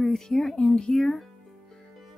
Ruth here, and here,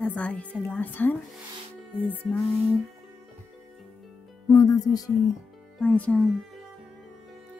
as I said last time, is my Modozushi Wangxian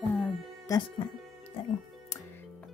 uh, desk mat thing.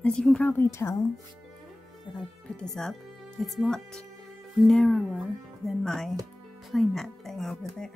As you can probably tell, if I put this up, it's a lot narrower than my playmat thing over there.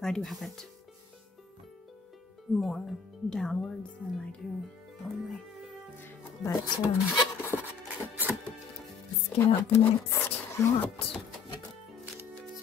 But I do have it more downwards than I do normally. But um, get out the next lot. So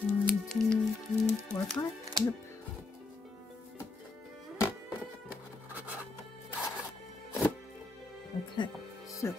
one, two, three, four, five. Yep. Okay, so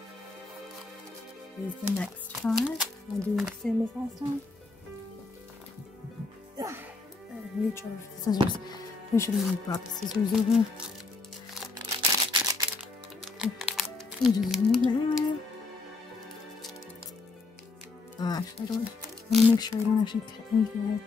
here's the next five. I'll do the same as last time. Ugh, over for the scissors. We should have brought the scissors over. Just anyway. Actually, I don't. I want to make sure I don't actually cut anything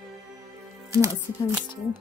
I'm not supposed to.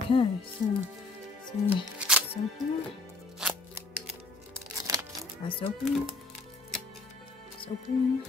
Okay, so soaping, that's open, soaping. That's open,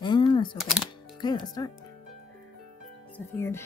and that's open. Okay, let's start. So I figured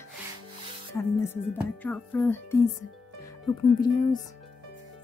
having this as a backdrop for these opening videos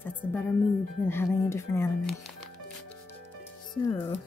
that's a better mood than having a different anime. So,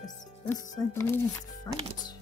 this, this I believe is the front.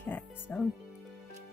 Okay, so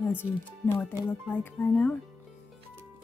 as you know what they look like by now,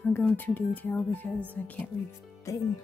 I'll go into detail because I can't read the thing.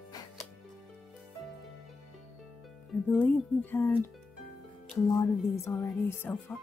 I believe we've had a lot of these already so far.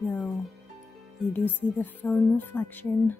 Though you do see the phone reflection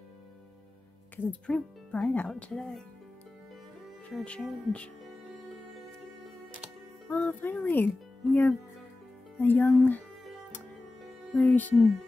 because it's pretty bright out today for a change. Oh, finally, we have a young Malaysian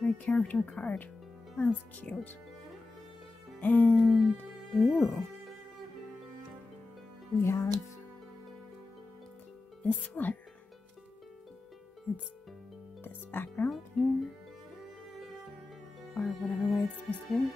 red character card. That's cute. And, ooh, we have this one. It's this background here, or whatever way it's supposed to be.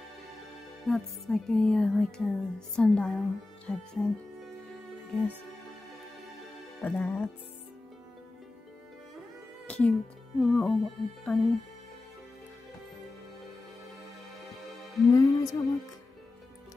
That's like a uh, like a sundial type thing, I guess. But that's cute. Little bunny. Artwork.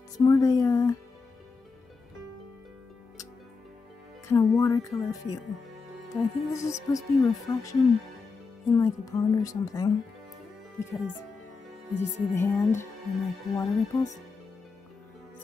It's more of a uh, kind of watercolor feel. But I think this is supposed to be reflection in like a pond or something because as you see the hand and like the water ripples.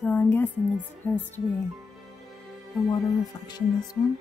So I'm guessing it's supposed to be a water reflection, this one.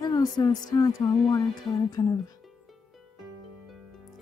And also it's kind of like a watercolor kind of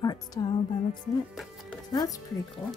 art style by looks of it. So that's pretty cool.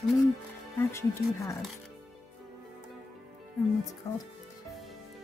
So we actually do have, um, what's it called?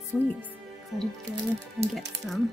Sleeves. So I did go and get some.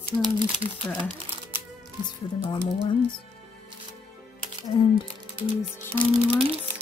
So this is uh, is for the normal ones. And these shiny ones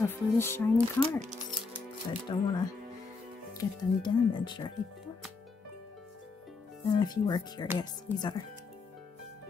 are for the shiny cards. So I don't want to get them damaged or anything. And if you were curious, these are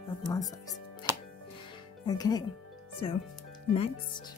Pokemon sleeves. Okay, so next.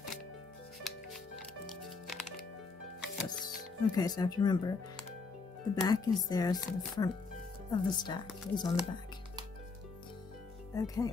Okay, so I have to remember the back is there, so the front of the stack is on the back. Okay.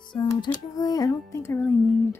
So technically, I don't think I really need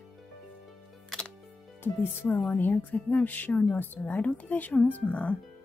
to be slow on here because I think I've shown most of it. I don't think I've shown this one though.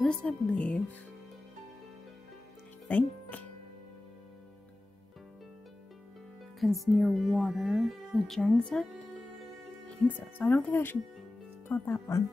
This, I believe, I think, because near water, the Jiang sect. I think so. So I don't think I should got that one.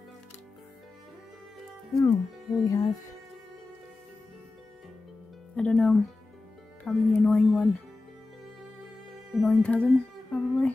Ooh, here we have, I don't know, probably the annoying one. Annoying cousin, probably.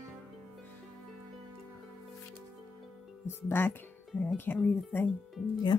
This is the back. I can't read a thing. Yeah.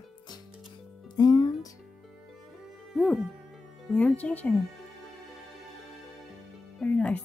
And ooh, we have Jing Jing. Very nice.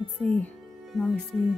Let's see. Obviously,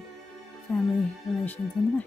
family relations on the back.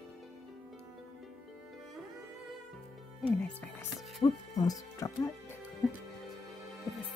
Very nice, very nice. Oop, almost dropped that. yes.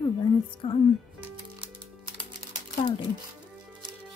Ooh, and it's gotten cloudy.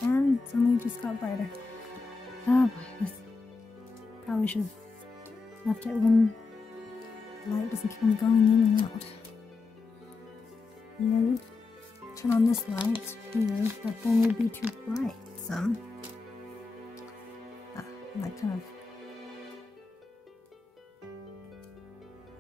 And suddenly just got brighter. Oh boy, this probably should have left it when the light doesn't keep on going in and out. And then turn on this light here, but then it would be too bright some. Ah, kind of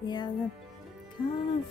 yeah, the kind of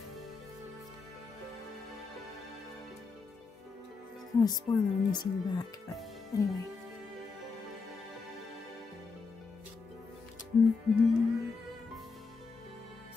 kind of spoiler when you see the back, but anyway. Mm -hmm.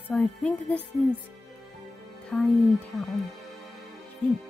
So I think this is Tiny Town. I think.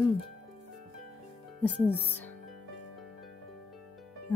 Ooh. This is uh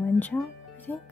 Wenchao, I think.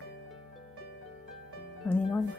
Oh, the other.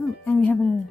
Ooh, and we have a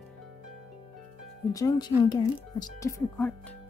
a Jiang Cheng again, but different art.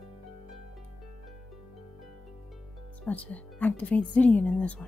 About to activate Zidian in this one.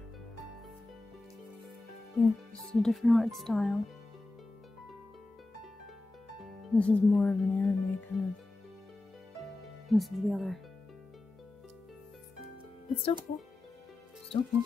Yeah, it's a different art style. This is more of an anime kind of. This is the other. It's still cool. Still cool.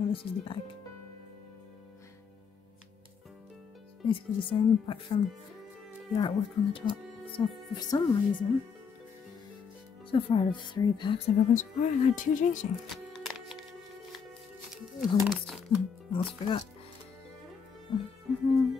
Oh, this is the back. It's basically the same apart from the artwork on the top. So for some reason, so far out of three packs I've opened so far, I've had two Jiang Cheng. Almost, almost forgot. Mm -hmm.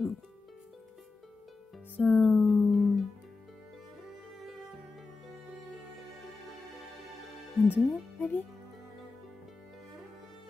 Ooh. So Into it, maybe?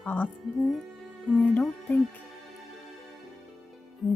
Possibly. I mean, I don't think.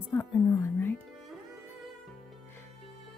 It's not been Renan, right?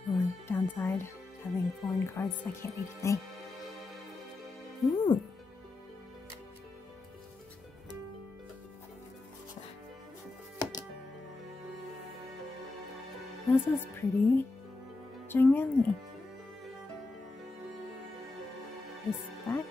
Only downside having foreign cards, I can't read a thing. Ooh. This is pretty. Genuinely. This back.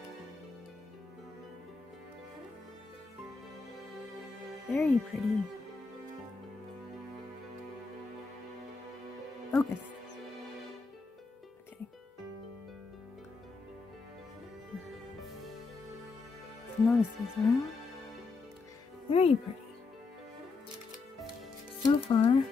Very pretty. Focus. Okay. Hmm. Notices around. Very pretty. So far,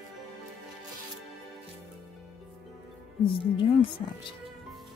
this is the drink section.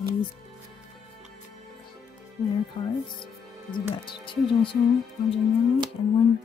These rare cards. We've got two Jiang Cheng, one Jiang Yanli, and one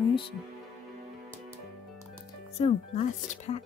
Weixin. So, last pack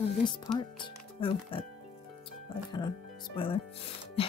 of this part. Oh, that, that kind of spoiler.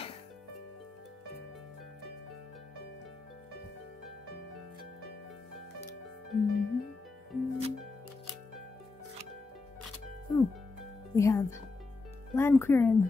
mm -hmm. We have Lan Qiren,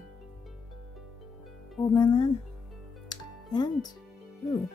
Old Man Lan, and ooh,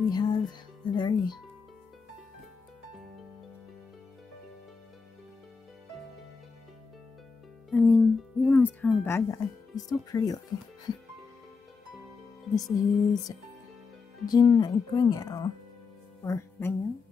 we have a very I mean, even though he's kind of a bad guy, he's still pretty looking. this is Jin Guangyao, or Meng Yao.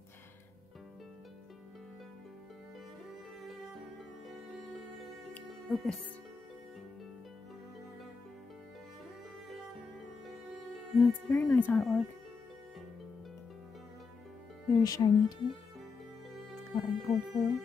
Focus. And it's very nice artwork. Very shiny too. Got a gold foil.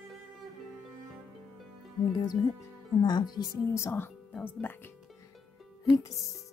And it goes with it. And now you see you saw, that was the back. I think this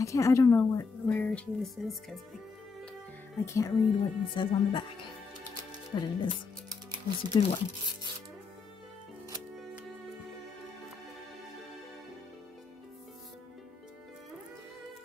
I can't I don't know what rarity this is because I, I can't read what it says on the back. But it is. It's a good one.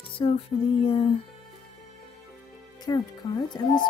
So for the uh, character cards, at least,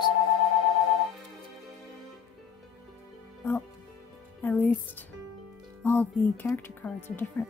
the character cards are different.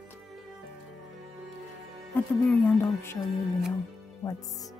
At the very end, I'll show you, you know, what's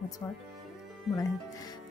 what's what, what I have.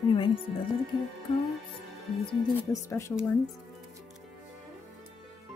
Anyway, so those are the character cards. These are the, the special ones.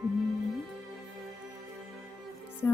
Mm -hmm. So,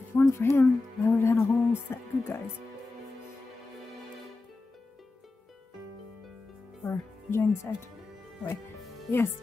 if one for him, I would have had a whole set of good guys. Or Jiang sect. Anyway, yes.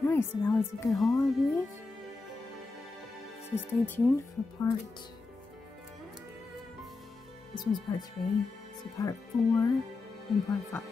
Nice, so that was a good haul, I believe. So stay tuned for part. This was part three. So part four and part five.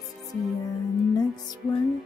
See uh, next one.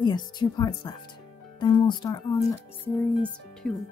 Yes, two parts left. Then we'll start on series two.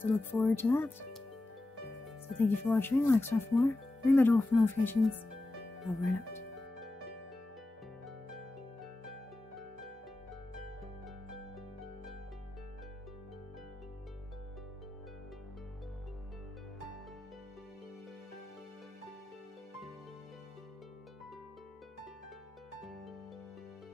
So look forward to that. So thank you for watching. Like, stuff more. Ring the bell for notifications. Over and out.